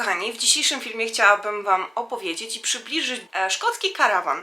kochani, w dzisiejszym filmie chciałabym Wam opowiedzieć i przybliżyć e, szkocki karawan.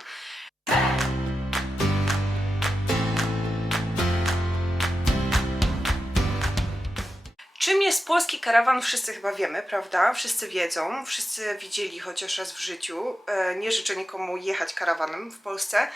Czym jest polski karawan? Wszyscy chyba wiemy, prawda? Wszyscy wiedzą, wszyscy widzieli chociaż raz w życiu. E, Nie życzę nikomu jechać karawanem w Polsce,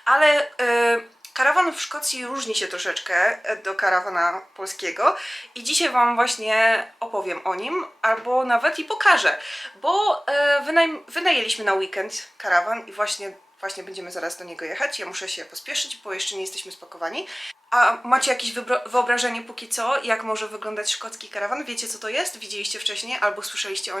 ale e, karawan w Szkocji różni się troszeczkę e, do karawana polskiego i dzisiaj Wam właśnie opowiem o nim, albo nawet i pokażę, bo e, wynajęliśmy na weekend karawan i właśnie, właśnie będziemy zaraz do niego jechać. Ja muszę się pospieszyć, bo jeszcze nie jesteśmy spakowani. A macie jakieś wyobrażenie póki co, jak może wyglądać szkocki karawan? Wiecie co to jest? Widzieliście wcześniej albo słyszeliście o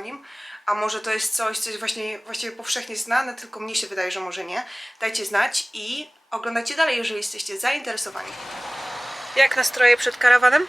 nim? A może to jest coś, coś właśnie właściwie powszechnie znane, tylko mnie się wydaje, że może nie. Dajcie znać i oglądajcie dalej, jeżeli jesteście zainteresowani. Jak nastroje przed karawanem?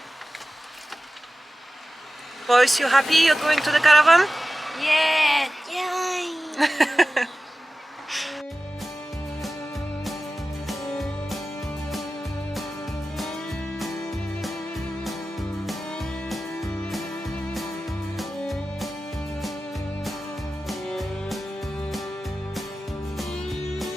Boys, you happy you're going to the caravan? Yeah, yay!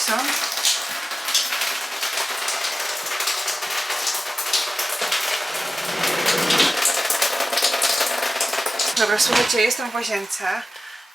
są. Dobra, słuchajcie, jestem w łazience.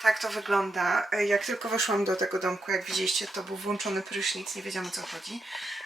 Tak to wygląda. Jak tylko weszłam do tego domku, jak widzieliście, to był włączony prysznic, nie wiedziałam o co chodzi.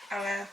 Ale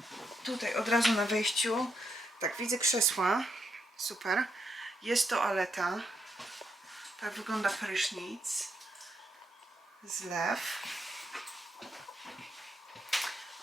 tutaj od razu na wejściu, tak, widzę krzesła. Super. Jest toaleta. Tak wygląda prysznic. Zlew.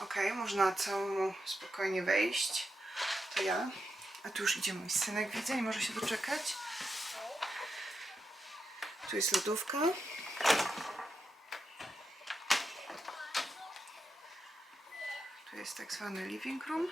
Ok, można całemu spokojnie wejść. To ja. A tu już idzie mój synek, widzę, nie może się doczekać. Tu jest lodówka. Tu jest tak zwany living room.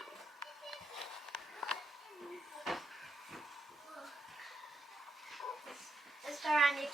Is there any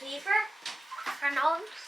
for gnomes?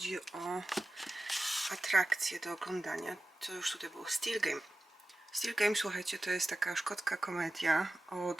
Chodzi o atrakcje do oglądania. To już tutaj było Steel Game. Steel Game, słuchajcie, to jest taka szkocka komedia o,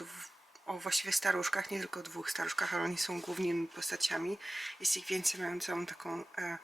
o właściwie staruszkach, nie tylko dwóch staruszkach, ale oni są głównymi postaciami. Jest ich więcej, mają całą taką e,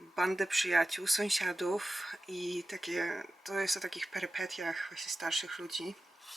bandę przyjaciół, sąsiadów i takie, to jest o takich perypetiach właśnie starszych ludzi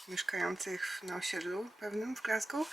mieszkających na osiedlu pewnym w Glasgow.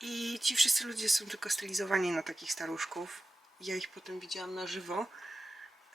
I ci wszyscy ludzie są tylko stylizowani na takich staruszków. Ja ich potem widziałam na żywo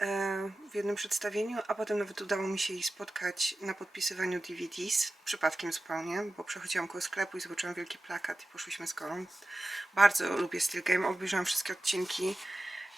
e, w jednym przedstawieniu, a potem nawet udało mi się ich spotkać na podpisywaniu DVDs, przypadkiem zupełnie, bo przechodziłam koło sklepu i zobaczyłam wielki plakat i poszłyśmy z kolą. Bardzo lubię Steel Game, obejrzałam wszystkie odcinki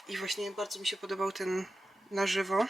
i właśnie bardzo mi się podobał ten na żywo.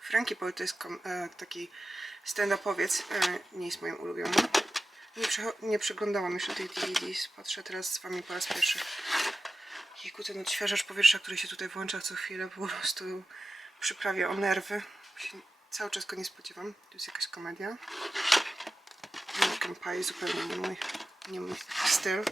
Frankie Boy to jest e, taki stand-upowiec, e, nie jest moim ulubionym. Nie, nie przeglądałam jeszcze tej DVDs, patrzę teraz z wami po raz pierwszy. Jejku, ten odświeżacz powietrza, który się tutaj włącza co chwilę, po prostu przyprawia o nerwy. Się cały czas go nie spodziewam. Tu jest jakaś komedia. American Pie, zupełnie nie mój, nie mój styl.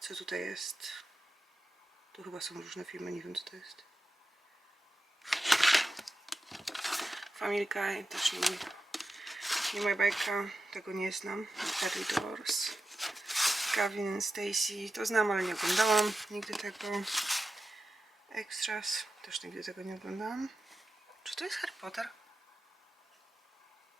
Co tutaj jest? Tu chyba są różne filmy, nie wiem co to jest. Family Guy, też nie mój, nie moja bajka, tego nie znam. Harry Doors. Gavin Stacy, to znam, ale nie oglądałam nigdy tego. Extras, też nigdy tego nie oglądałam. Czy to jest Harry Potter?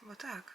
Chyba tak.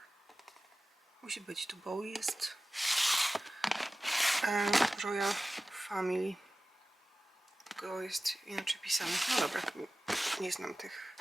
Musi być, tu Bowie jest. E, Royal Family. Go jest inaczej pisane. No dobra, nie znam tych.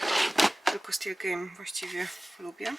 Tylko Steel Game właściwie lubię.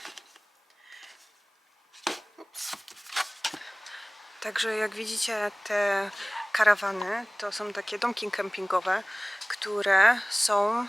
Także jak widzicie te karawany to są takie domki kempingowe, które są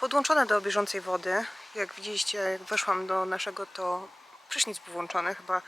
podłączone do bieżącej wody. Jak widzieliście, jak weszłam do naszego, to prysznic był włączony. Chyba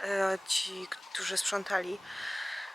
e, ci, którzy sprzątali,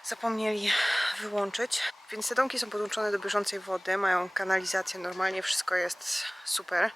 zapomnieli wyłączyć. Więc te domki są podłączone do bieżącej wody, mają kanalizację normalnie, wszystko jest super.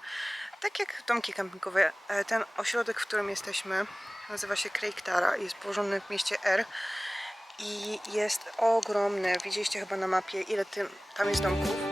Tak jak domki kempingowe, e, ten ośrodek, w którym jesteśmy, nazywa się Craigtara, jest położony w mieście R i jest ogromny. Widzieliście chyba na mapie, ile tam jest domków.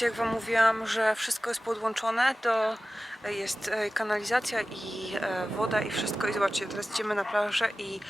Jak Wam mówiłam, że wszystko jest podłączone, to jest e, kanalizacja i e, woda i wszystko. I zobaczcie, teraz idziemy na plażę i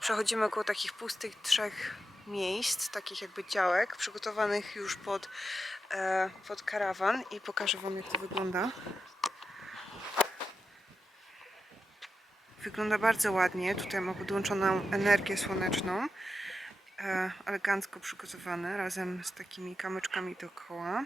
przechodzimy koło takich pustych trzech miejsc, takich jakby działek, przygotowanych już pod, e, pod karawan i pokażę Wam, jak to wygląda. Wygląda bardzo ładnie. Tutaj ma podłączoną energię słoneczną elegancko przygotowane razem z takimi kamyczkami dookoła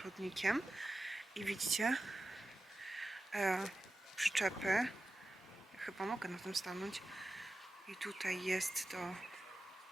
chodnikiem. I widzicie e, przyczepy. Chyba mogę na tym stanąć. I tutaj jest do,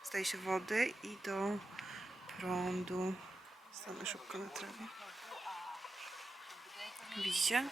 zdaje się, wody i do prądu. Stanę szybko na trawie. Widzicie?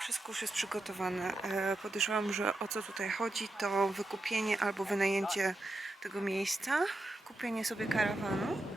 Wszystko już jest przygotowane. E, Podejrzewam, że o co tutaj chodzi, to wykupienie albo wynajęcie tego miejsca, kupienie sobie karawanu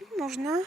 i można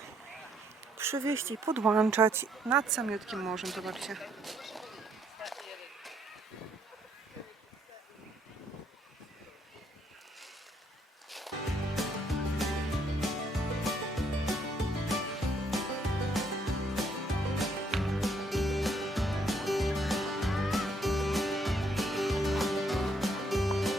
przywieźć i podłączać nad samiutkim morzem. Zobaczcie.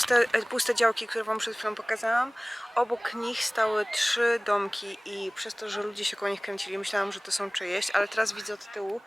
Puste, puste działki, które Wam przed chwilą pokazałam? Obok nich stały trzy domki i przez to, że ludzie się koło nich kręcili, myślałam, że to są czyjeś, ale teraz widzę od tyłu,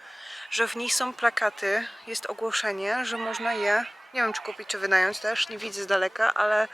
że w nich są plakaty, jest ogłoszenie, że można je, nie wiem czy kupić, czy wynająć też, nie widzę z daleka, ale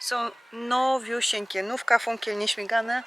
są nowiusieńkie, nówka, funkiel, nieśmigane.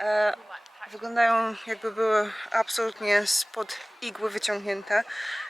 E, wyglądają jakby były absolutnie spod igły wyciągnięte.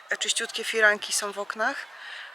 E, czyściutkie firanki są w oknach.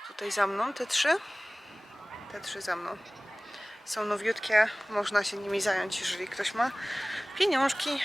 Tutaj za mną te trzy. Te trzy za mną. Są nowiutkie, można się nimi zająć, jeżeli ktoś ma pieniążki.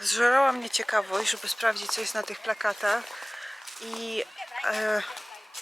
Zżerała mnie ciekawość, żeby sprawdzić, co jest na tych plakatach. I e,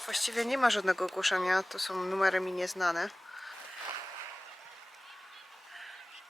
właściwie nie ma żadnego ogłoszenia, to są numery mi nieznane.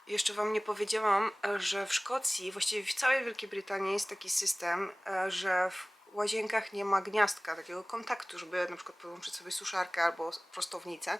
Jeszcze Wam nie powiedziałam, e, że w Szkocji, właściwie w całej Wielkiej Brytanii jest taki system, e, że w łazienkach nie ma gniazdka, takiego kontaktu, żeby na przykład podłączyć sobie suszarkę albo prostownicę.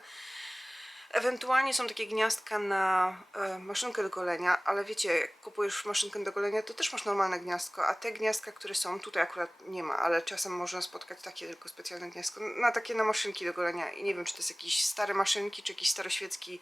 Ewentualnie są takie gniazdka na e, maszynkę do golenia, ale wiecie, jak kupujesz maszynkę do golenia, to też masz normalne gniazdko, a te gniazdka, które są, tutaj akurat nie ma, ale czasem można spotkać takie tylko specjalne gniazdko, na takie na maszynki do golenia i nie wiem, czy to jest jakieś stare maszynki, czy jakiś staroświecki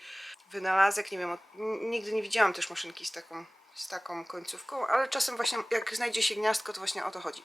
wynalazek, nie wiem, od- nigdy nie widziałam też maszynki z taką, z taką końcówką, ale czasem właśnie jak znajdzie się gniazdko, to właśnie o to chodzi.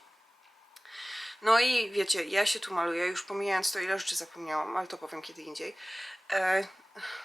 No i wiecie, ja się tu maluję, już pomijając to, ile rzeczy zapomniałam, ale to powiem kiedy indziej. E,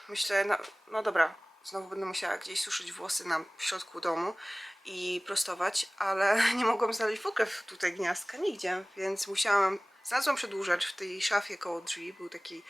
myślę, no, no dobra, znowu będę musiała gdzieś suszyć włosy na środku domu i prostować, ale nie mogłam znaleźć w ogóle tutaj gniazdka nigdzie, więc musiałam, znalazłam przedłużacz w tej szafie koło drzwi, był taki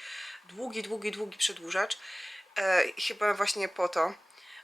długi, długi, długi przedłużacz, e, chyba właśnie po to,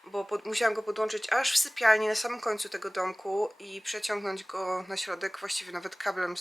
bo pod, musiałam go podłączyć aż w sypialni na samym końcu tego domku i przeciągnąć go na środek, właściwie nawet kablem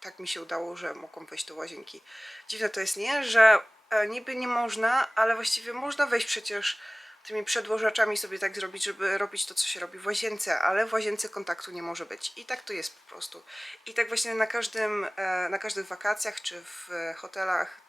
tak mi się udało, że mogłam wejść do łazienki. Dziwne to jest, nie? Że e, niby nie można, ale właściwie można wejść przecież tymi przedłożaczami sobie tak zrobić, żeby robić to, co się robi w łazience, ale w łazience kontaktu nie może być. I tak to jest po prostu. I tak właśnie na każdym, e, na każdych wakacjach czy w e, hotelach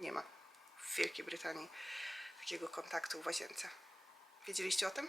nie ma w Wielkiej Brytanii takiego kontaktu w łazience. Wiedzieliście o tym?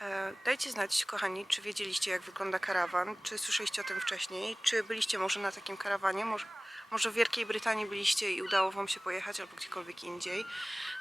E, Dajcie znać, kochani, czy wiedzieliście, jak wygląda karawan, czy słyszeliście o tym wcześniej, czy byliście może na takim karawanie, może, może w Wielkiej Brytanii byliście i udało Wam się pojechać, albo gdziekolwiek indziej.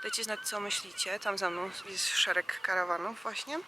Dajcie znać, co myślicie. Tam za mną jest szereg karawanów właśnie.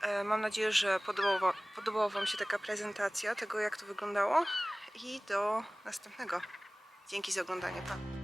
E, Mam nadzieję, że podobała Wam się taka prezentacja tego, jak to wyglądało i do następnego. Dzięki za oglądanie. Pa.